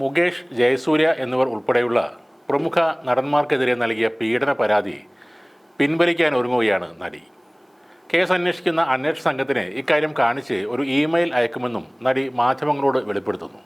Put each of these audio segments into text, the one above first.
മുകേഷ് ജയസൂര്യ എന്നിവർ ഉൾപ്പെടെയുള്ള പ്രമുഖ നടന്മാർക്കെതിരെ നൽകിയ പീഡന പരാതി പിൻവലിക്കാൻ ഒരുങ്ങുകയാണ് നടി. കേസ് അന്വേഷിക്കുന്ന അന്വേഷണ സംഘത്തിന് ഇക്കാര്യം കാണിച്ച് ഒരു ഇമെയിൽ അയക്കുമെന്നും നടി മാധ്യമങ്ങളോട് വെളിപ്പെടുത്തുന്നു.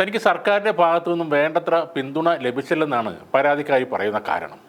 തനിക്ക് സർക്കാരിന്റെ ഭാഗത്തു നിന്നും വേണ്ടത്ര പിന്തുണ ലഭിച്ചില്ലെന്നാണ് പരാതിക്കാരി പറയുന്ന കാരണം.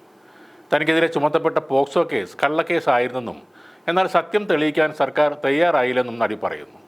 തനിക്കെതിരെ ചുമത്തപ്പെട്ട പോക്സോ കേസ് കള്ളക്കേസായിരുന്നെന്നും എന്നാൽ സത്യം തെളിയിക്കാൻ സർക്കാർ തയ്യാറായില്ലെന്നും നടി പറയുന്നു.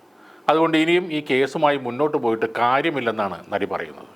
അതുകൊണ്ട് ഇനിയും ഈ കേസുമായി മുന്നോട്ട് പോയിട്ട് കാര്യമില്ലെന്നാണ് നടി പറയുന്നത്.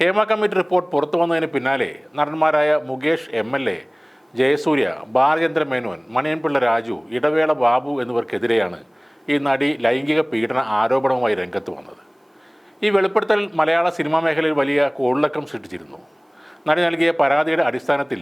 ഹേമ കമ്മിറ്റി റിപ്പോർട്ട് പുറത്തു വന്നതിന് പിന്നാലെ നടന്മാരായ Mukesh M L A Jayasurya Balachandra Menon Maniyanpilla Raju Idavela Babu എന്നിവർക്കെതിരെയാണ് ഈ നടി ലൈംഗിക പീഡന ആരോപണവുമായി രംഗത്ത് വന്നത്. ഈ വെളിപ്പെടുത്തൽ മലയാള സിനിമാ മേഖലയിൽ വലിയ കോളിളക്കം സൃഷ്ടിച്ചിരുന്നു. നടി നൽകിയ പരാതിയുടെ അടിസ്ഥാനത്തിൽ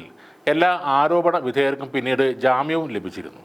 എല്ലാ ആരോപണ വിധേയർക്കും പിന്നീട് ജാമ്യവും ലഭിച്ചിരുന്നു.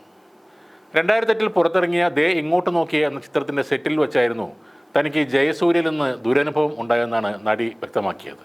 രണ്ടായിരത്തെട്ടിൽ പുറത്തിറങ്ങിയ ദേ ഇങ്ങോട്ട് നോക്കിയ എന്ന ചിത്രത്തിന്റെ സെറ്റിൽ വെച്ചായിരുന്നു തനിക്ക് ജയസൂര്യയിൽ നിന്ന് ദുരനുഭവം ഉണ്ടായെന്നാണ് നടി വ്യക്തമാക്കിയത്.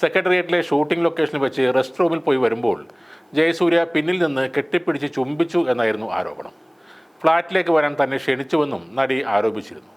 സെക്രട്ടേറിയറ്റിലെ ഷൂട്ടിംഗ് ലൊക്കേഷനിൽ വെച്ച് റെസ്റ്റ് റൂമിൽ പോയി വരുമ്പോൾ ജയസൂര്യ പിന്നിൽ നിന്ന് കെട്ടിപ്പിടിച്ച് ചുംബിച്ചു എന്നായിരുന്നു ആരോപണം. ഫ്ളാറ്റിലേക്ക് വരാൻ തന്നെ ക്ഷണിച്ചുവെന്നും നടി ആരോപിച്ചിരുന്നു.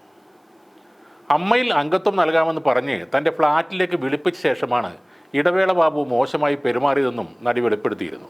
അമ്മയിൽ അംഗത്വം നൽകാമെന്ന് പറഞ്ഞ് തന്റെ ഫ്ളാറ്റിലേക്ക് വിളിപ്പിച്ച ശേഷമാണ് ഇടവേള ബാബു മോശമായി പെരുമാറിയതെന്നും നടി വെളിപ്പെടുത്തിയിരുന്നു.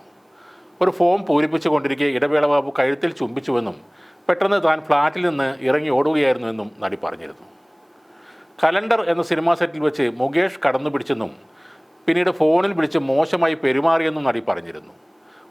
ഒരു ഫോം പൂരിപ്പിച്ചുകൊണ്ടിരിക്കെ ഇടവേള ബാബു കഴുത്തിൽ ചുംബിച്ചുവെന്നും പെട്ടെന്ന് താൻ ഫ്ളാറ്റിൽ നിന്ന് ഇറങ്ങി ഓടുകയായിരുന്നുവെന്നും നടി പറഞ്ഞിരുന്നു. കലണ്ടർ എന്ന സിനിമാ സെറ്റിൽ വെച്ച് മുകേഷ് കടന്നു പിടിച്ചെന്നും പിന്നീട് ഫോണിൽ വിളിച്ച് മോശമായി പെരുമാറിയെന്നും നടി പറഞ്ഞിരുന്നു.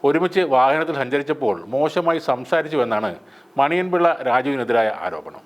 ഒരുമിച്ച് വാഹനത്തിൽ സഞ്ചരിച്ചപ്പോൾ മോശമായി സംസാരിച്ചുവെന്നാണ് മണിയൻപിള്ള രാജുവിനെതിരായ ആരോപണം.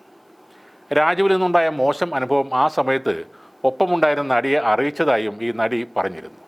രാജുവിൽ നിന്നുണ്ടായ മോശം അനുഭവം ആ സമയത്ത് ഒപ്പമുണ്ടായിരുന്ന നടിയെ അറിയിച്ചതായും ഈ നടി പറഞ്ഞിരുന്നു.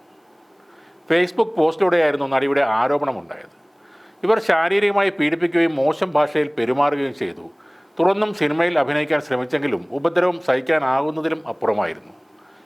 ഫേസ്ബുക്ക് പോസ്റ്റിലൂടെയായിരുന്നു നടിയുടെ ആരോപണമുണ്ടായത്. ഇവർ ശാരീരികമായി പീഡിപ്പിക്കുകയും മോശം ഭാഷയിൽ പെരുമാറുകയും ചെയ്തു. തുറന്നും സിനിമയിൽ അഭിനയിക്കാൻ ശ്രമിച്ചെങ്കിലും ഉപദ്രവം സഹിക്കാനാകുന്നതിലും അപ്പുറമായിരുന്നു.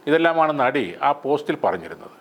ഇതെല്ലാമാണ് നടി ആ പോസ്റ്റിൽ പറഞ്ഞിരുന്നത്.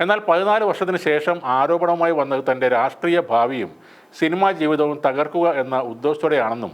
എന്നാൽ പതിനാല് വർഷത്തിന് ശേഷം ആരോപണവുമായി വന്നത് തന്റെ രാഷ്ട്രീയ ഭാവിയും സിനിമാ ജീവിതവും തകർക്കുക എന്ന ഉദ്ദേശത്തോടെയാണെന്നും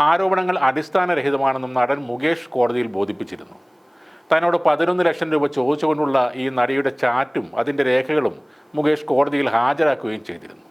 ആരോപണങ്ങൾ അടിസ്ഥാനരഹിതമാണെന്നും നടൻ മുകേഷ് കോടതിയിൽ ബോധിപ്പിച്ചിരുന്നു. തന്നോട് പതിനൊന്ന് ലക്ഷം രൂപ ചോദിച്ചുകൊണ്ടുള്ള ഈ നടിയുടെ ചാറ്റും അതിന്റെ രേഖകളും മുകേഷ് കോടതിയിൽ ഹാജരാക്കുകയും ചെയ്തിരുന്നു.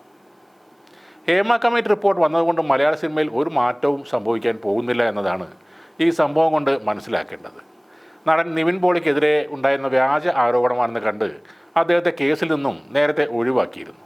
ഹേമ കമ്മിറ്റി റിപ്പോർട്ട് വന്നതുകൊണ്ട് മലയാള സിനിമയിൽ ഒരു മാറ്റവും സംഭവിക്കാൻ പോകുന്നില്ല എന്നതാണ് ഈ സംഭവം കൊണ്ട് മനസ്സിലാക്കേണ്ടത്. നടൻ നിവിൻ പോളിക്കെതിരെ ഉണ്ടായിരുന്ന വ്യാജ ആരോപണമാണെന്ന് കണ്ട് അദ്ദേഹത്തെ കേസിൽ നിന്നും നേരത്തെ ഒഴിവാക്കിയിരുന്നു.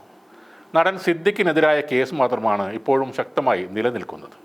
നടൻ സിദ്ദിഖിനെതിരായ കേസ് മാത്രമാണ് ഇപ്പോഴും ശക്തമായി നിലനിൽക്കുന്നത്.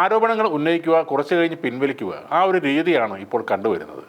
ആരോപണങ്ങൾ ഉന്നയിക്കുക കുറച്ചു കഴിഞ്ഞ് പിൻവലിക്കുക ആ ഒരു രീതിയാണ് ഇപ്പോൾ കണ്ടുവരുന്നത്.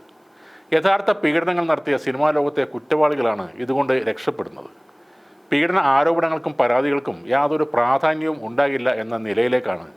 യഥാർത്ഥ പീഡനങ്ങൾ നടത്തിയ സിനിമാ ലോകത്തെ കുറ്റവാളികളാണ് ഇതുകൊണ്ട് രക്ഷപ്പെടുന്നത്. പീഡന ആരോപണങ്ങൾക്കും പരാതികൾക്കും യാതൊരു പ്രാധാന്യവും ഉണ്ടാകില്ല എന്ന നിലയിലേക്കാണ്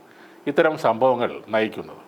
ഇത്തരം സംഭവങ്ങൾ നയിക്കുന്നത്.